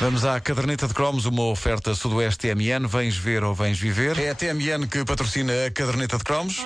Vamos à caderneta de cromos, uma oferta Sudoeste TMN. Vens ver ou vens viver? É a TMN que patrocina a caderneta de cromos.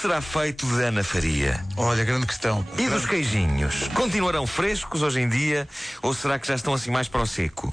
Será feito de Ana Faria? Olha, grande questão. E dos queijinhos? Continuarão frescos hoje em dia ou será que já estão assim mais para o seco?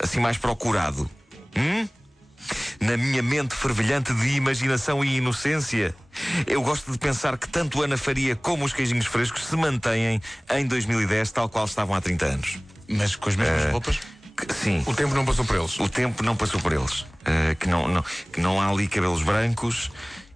Assim mais para o curado? Hum? Na minha mente fervilhante de imaginação e inocência, eu gosto de pensar que tanto Ana Faria como os queijinhos frescos se mantêm em 2010 tal qual estavam há 30 anos. Mas com as mesmas Eh, roupas? Que- Sim. O tempo não passou por eles. O tempo não passou por eles. Uh, que, não, não- que não há ali cabelos brancos.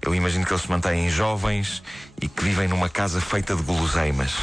Eu imagino que eles se mantêm jovens e que vivem numa casa feita de guloseimas.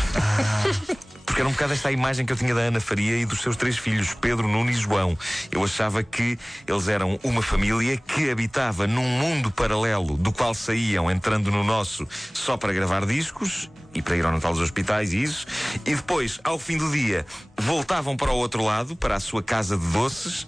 Porque era um bocado esta a imagem que eu tinha da Ana Faria e dos seus três filhos, Pedro, Nuno e João. Eu achava que eles eram uma família que habitava num mundo paralelo do qual saíam entrando no nosso só para gravar discos e para ir ao Natal dos hospitais e isso. E depois, ao fim do dia, voltavam para o outro lado, para a sua casa de doces,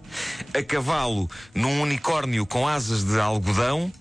a cavalo num unicórnio com asas de algodão,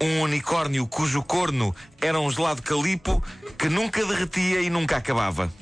um unicórnio cujo corno era um gelado calipo que nunca derretia e nunca acabava.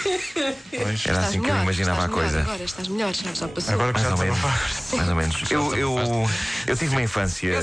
Pois. Era assim que eu imaginava a melhor coisa. Agora estás melhor, já, passou. Agora que Mais já ou menos. Mais ou menos. Eu, eu, eu tive uma infância.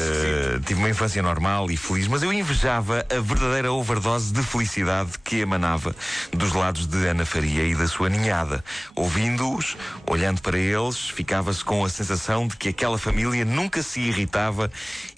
Tive uma infância normal e feliz, mas eu invejava a verdadeira overdose de felicidade que emanava dos lados de Ana Faria e da sua ninhada. Ouvindo-os, olhando para eles, ficava-se com a sensação de que aquela família nunca se irritava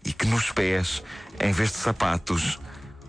e que nos pés, em vez de sapatos,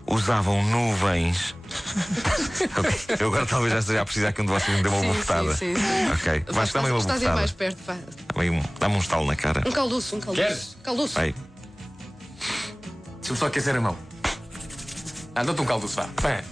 usavam nuvens. Ok, Eu agora talvez já esteja a precisar que um de vocês me dê uma Sim, bofetada. sim, sim, sim. Ok, Vai, vais dar-me uma estás a ir bofetada. mais perto, vá. Dá-me um, dá-me estalo na cara. Um calduço, um calduço. Queres? Calduço. Vai. Deixa-me só aquecer a mão. Ah, dá-te um caldo, vá.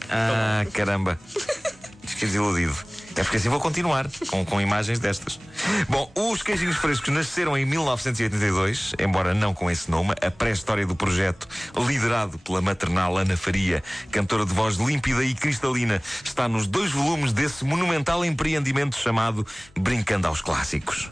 Ah, caramba. Diz que és iludido. É porque assim vou continuar com, com imagens destas. Bom, os queijinhos frescos nasceram em 1982, embora não com esse nome. A pré-história do projeto, liderado pela maternal Ana Faria, cantora de voz límpida e cristalina, está nos dois volumes desse monumental empreendimento chamado Brincando aos Clássicos.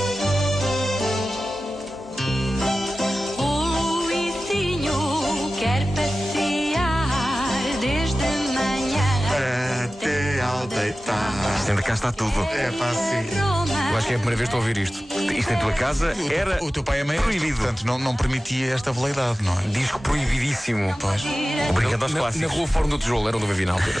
Isto ainda cá está tudo. É fácil. Roma. eu acho que é a primeira vez que estou a ouvir isto. Isto em tua casa era O teu pai é maestro, proibido. portanto não, não permitia esta veleidade, não é? Disco proibidíssimo. Pois. O Brincando aos Na, na Clássicos. rua Fórum do Tijolo, era onde eu vivia na altura.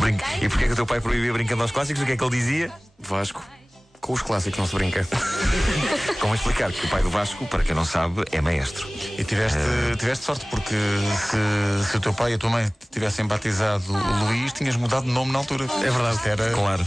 Brin- E porquê que o teu pai proibia brincando aos clássicos? O que é que ele dizia? Vasco. Com os clássicos não se brinca. Como explicar que o pai do Vasco, para quem não sabe, é maestro. E tiveste, tiveste sorte, porque se, se o teu pai e a tua mãe tivessem batizado o Luís, tinhas mudado de nome na altura. É verdade. Era, Claro.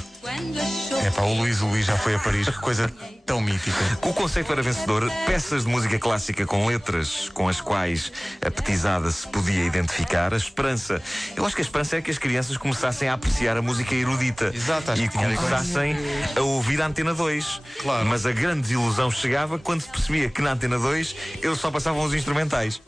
É pá, o Luís, o Luís já foi a Paris, que coisa tão mítica. O conceito era vencedor. Peças de música clássica com letras com as quais a petizada se podia identificar. A esperança. Eu acho que a esperança é que as crianças começassem a apreciar a música erudita. Exato, acho E começassem a ouvir a Antena 2. Claro. Mas a grande desilusão chegava quando se percebia que na Antena 2 eles só passavam os instrumentais.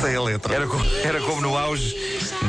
Sei a letra. Era como, era como no auge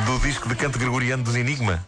do disco de canto gregoriano dos Enigma.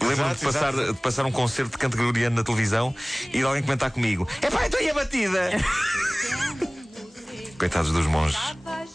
Lembro-me de passar, de passar um concerto de canto gregoriano na televisão e de alguém comentar comigo: É pá, estou aí a batida! Coitados dos monges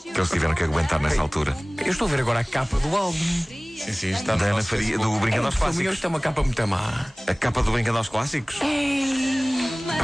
que eles tiveram que aguentar nessa altura. Eu estou a ver agora a capa do álbum. Sim, sim, está Da Ana Faria, do Brincando aos Para mim, Clássicos. isto é uma capa muito má. A capa do Brincando aos Clássicos?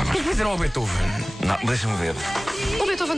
O que é que fizeram ao Beethoven? Não, deixa-me ver.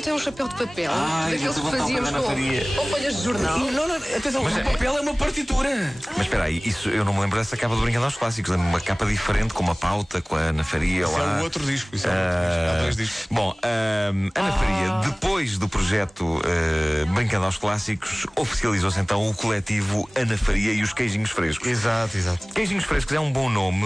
Tem um chapéu de papel. Ai, daqueles que fazíamos com, com folhas de jornal. Não, não, atenção, o papel é uma partitura. Mas espera aí, isso, eu não me lembro dessa capa do Brincando aos Clássicos. Lembro-me uma capa diferente, com uma pauta, com a Ana Faria Isso lá. é o outro disco. Isso é o outro disco. Há dois discos. Bom, ahm, Ana Faria, depois do projeto ah, Brincando aos Clássicos, oficializou-se então o coletivo Ana Faria e os Queijinhos Frescos. Exato, exato. Queijinhos Frescos é um bom nome,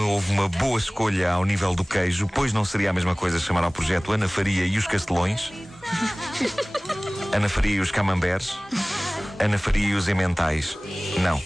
houve uma boa escolha ao nível do queijo, pois não seria a mesma coisa chamar ao projeto Ana Faria e os Castelões? Ana Faria e os camamberes, Ana Faria e os emmentais. Não.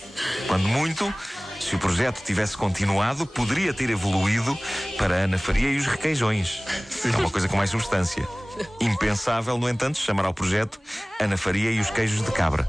Quando muito, se o projeto tivesse continuado, poderia ter evoluído para Ana Faria e os requeijões. É uma coisa com mais substância. Impensável, no entanto, chamar ao projeto Ana Faria e os queijos de cabra.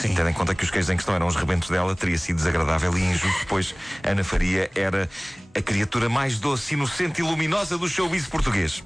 Sim. Tendo em conta que os queijos em questão eram os rebentos dela, teria sido desagradável e injusto, pois Ana Faria era a criatura mais doce, inocente e luminosa do showbiz português.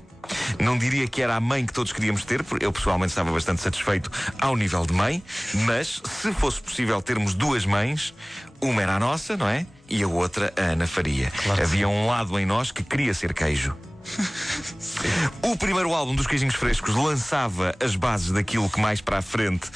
Não diria que era a mãe que todos queríamos ter, porque eu pessoalmente estava bastante satisfeito ao nível de mãe, mas se fosse possível termos duas mães, uma era a nossa, não é? E a outra a Ana Faria. Claro Havia um lado em nós que queria ser queijo. o primeiro álbum dos Queijinhos Frescos lançava as bases daquilo que mais para a frente,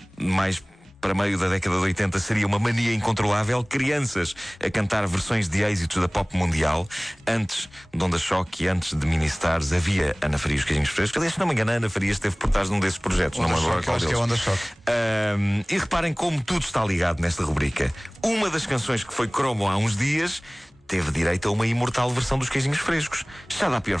mais para meio da década de 80 seria uma mania incontrolável, crianças a cantar versões de êxitos da pop mundial. Antes de Onda Choque e antes de Ministars havia Ana Faria e os Queijinhos Frescos. Aliás, se não me engano, a Ana Faria esteve por trás de um desses projetos. não me Onda lembro qual é. Onda Choque. Ahm, e reparem como tudo está ligado nesta rubrica. Uma das canções que foi cromo há uns dias teve direito a uma imortal versão dos queijinhos frescos. Shut Up Your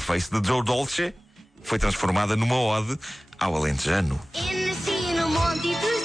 Face de Joe Dolce foi transformada numa ode ao alentejano. Eu nasci no monte tostadinho,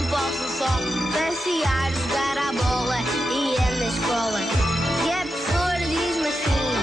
não posso só passear, jogar à bola e ir na escola. E a professora diz-me assim: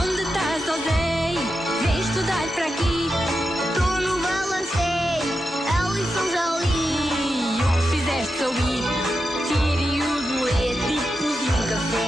Onde estás, Zé? Vem estudar para aqui. Estou no balancei, a lição já li. O que fizeste sou ir. Tirei o bolete e pus um café.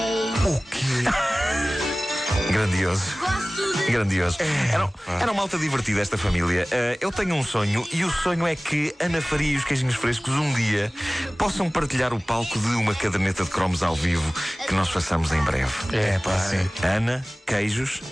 O quê? Grandioso. Gosto Grandioso. Era, era uma alta divertida esta família. Eh, eu tenho um sonho e o sonho é que Ana Faria e os Queijinhos Frescos um dia possam partilhar o palco de uma caderneta de cromos ao vivo que nós façamos em breve. É, pá, sim. Ana, queijos,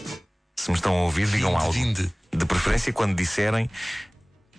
se me estão a ouvir, digam algo. De preferência quando disserem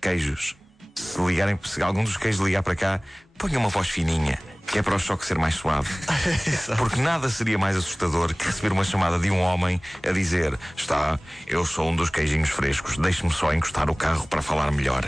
queijos. Se ligarem, se algum dos queijos ligar para cá, ponha uma voz fininha, que é para o choque ser mais suave. Porque nada seria mais assustador que receber uma chamada de um homem a dizer: Está, eu sou um dos queijinhos frescos, deixe-me só encostar o carro para falar melhor.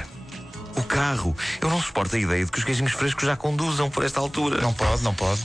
O carro. Eu não suporto a ideia de que os queijinhos frescos já conduzam por esta altura. Não pode, não pode.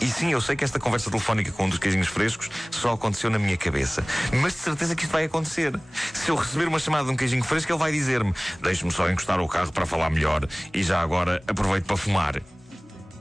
E sim, eu sei que esta conversa telefónica com um dos queijinhos frescos só aconteceu na minha cabeça. Mas de certeza que isto vai acontecer. Se eu receber uma chamada de um queijinho fresco, ele vai dizer-me: Deixe-me só encostar o carro para falar melhor e já agora aproveito para fumar.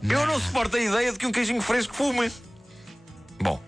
Eu não suporto a ideia de que um queijinho fresco fume. Bom.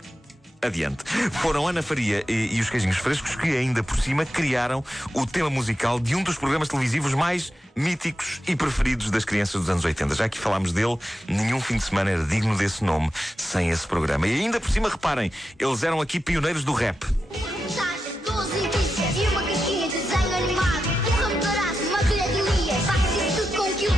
Adiante. Foram Ana Faria e, e os Queijinhos Frescos que, ainda por cima, criaram o tema musical de um dos programas televisivos mais míticos e preferidos das crianças dos anos 80. Já que falámos dele, nenhum fim de semana era digno desse nome sem esse programa. E ainda por cima, reparem, eles eram aqui pioneiros do rap.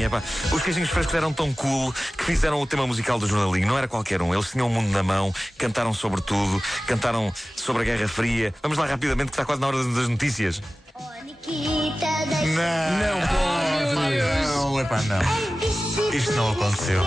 Jornalismo. Jornalinho, epá. Os queijinhos frescos eram tão cool que fizeram o tema musical do jornalinho. Não era qualquer um. Eles tinham o mundo na mão, cantaram sobre tudo, cantaram sobre a Guerra Fria. Vamos lá rapidamente, que está quase na hora das notícias. Oh, Nikita, deixa Não pode. Não, epá, não. Isto não aconteceu.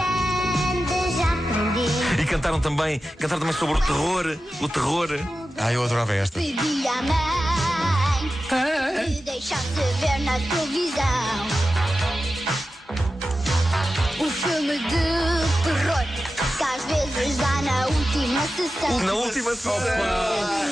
E cantaram também, cantaram também sobre o terror. O terror. Ah, eu adorava esta. Pedi à mãe que deixasse ver na televisão última. Na última sessão.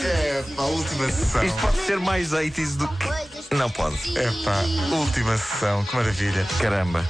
É, pá, última sessão. Isto pode ser mais 80s do que. Não pode. É pá, última sessão, que maravilha. Caramba.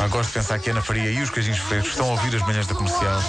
Pá, gosto de pensar que a Ana Faria e os queijinhos frescos estão a ouvir as manhãs da comercial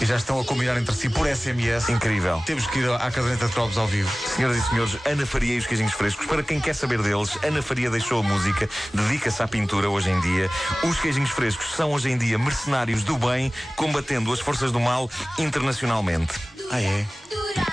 e já estão a combinar entre si por SMS. Incrível. Temos que ir à caderneta de cromos ao vivo. Senhoras e senhores, Ana Faria e os queijinhos frescos. Para quem quer saber deles, Ana Faria deixou a música, dedica-se à pintura hoje em dia. Os queijinhos frescos são hoje em dia mercenários do bem, combatendo as forças do mal internacionalmente. Ah, é?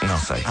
Não sei.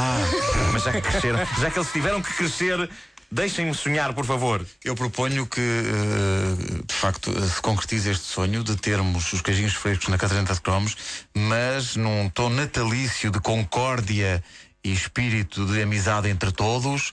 Mas já que cresceram, já que eles tiveram que crescer, deixem-me sonhar, por favor. Eu proponho que, eh, de facto, eh, se concretize este sonho de termos os queijinhos frescos na caderneta de cromos, mas num tom natalício de concórdia e espírito de amizade entre todos.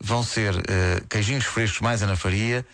Vão ser eh, queijinhos frescos mais Ana Faria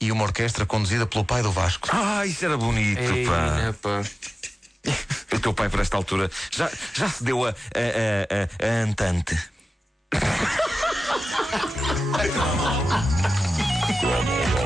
e uma orquestra conduzida pelo pai do Vasco. Ah, isso era bonito, Ei, pá. pá. O teu pai, por esta altura, já, já se deu a, a, a, a, a Antante. ベトナム。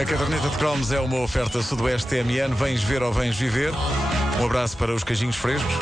A caderneta de cromos é uma oferta Sudoeste TMN. Vens ver ou vens viver. Um abraço para os cajinhos frescos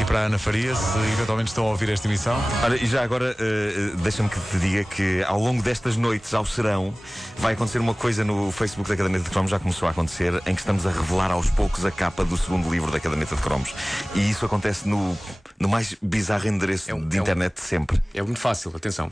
e para a Ana Faria, se eventualmente estão a ouvir esta emissão. Olha, e já agora, eh, deixa-me que te diga que ao longo destas noites ao serão vai acontecer uma coisa no Facebook da Caderneta de Cromos, já começou a acontecer, em que estamos a revelar aos poucos a capa do segundo livro da Caderneta de Cromos. E isso acontece no, no mais bizarro endereço É um- de é um- internet de sempre. É muito fácil, atenção.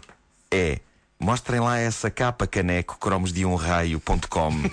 É. Mostrem lá essa capa caneco cromos de um raio.com.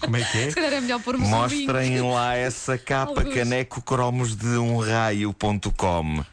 Como é que é? Se calhar é melhor pormos um Mostrem link. lá essa capa Alguns. caneco cromos de um raio.com.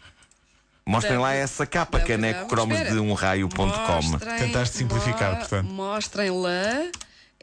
Mostrem lá Deve- essa capa deve- caneco deve- cromos espera. de um raio.com. Mostrem- Tentaste simplificar, portanto. Mostrem lá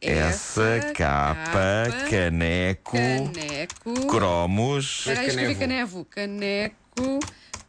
Essa capa caneco caneco. cromos Espera aí, escrevi Canevo. canevo. Caneco,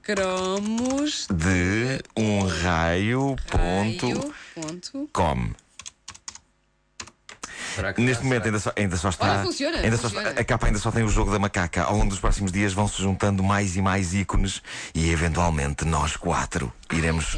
cromos, de um raio.com. raio, ponto. Será que Neste dá? momento Será? ainda só, ainda só está. Olha, funciona, ainda só funciona. está- a capa ainda só tem o jogo da macaca. Ao longo dos próximos dias vão se juntando mais e mais ícones e eventualmente nós quatro iremos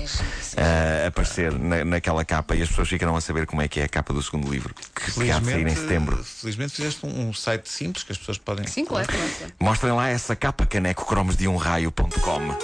ah, aparecer na- naquela capa e as pessoas ficarão a saber como é que é a capa do segundo livro que, há de sair em setembro. felizmente fizeste um, um site simples que as pessoas podem. Sim, claro, claro, claro. Mostrem lá essa capa caneco cromos de um raio.com.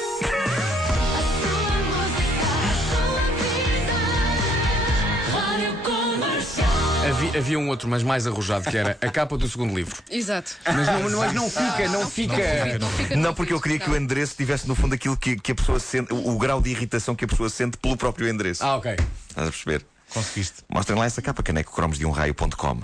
Havia, havia um outro, mas mais arrojado, que era a capa do segundo livro. Exato. Mas não, não, não fica, não fica. Não, fica Não, porque eu queria que o endereço tivesse no fundo aquilo que, que a pessoa sente, o, o grau de irritação que a pessoa sente pelo próprio endereço. Ah, ok. Estás a perceber? Conseguiste. Mostrem lá essa capa caneco cromos de um raio.com.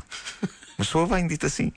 Mas soa bem dito assim.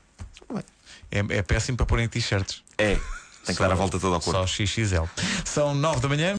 É, é péssimo para pôr em t-shirts. É. Tem que dar a volta toda ao corpo. Só XXL. São nove da manhã.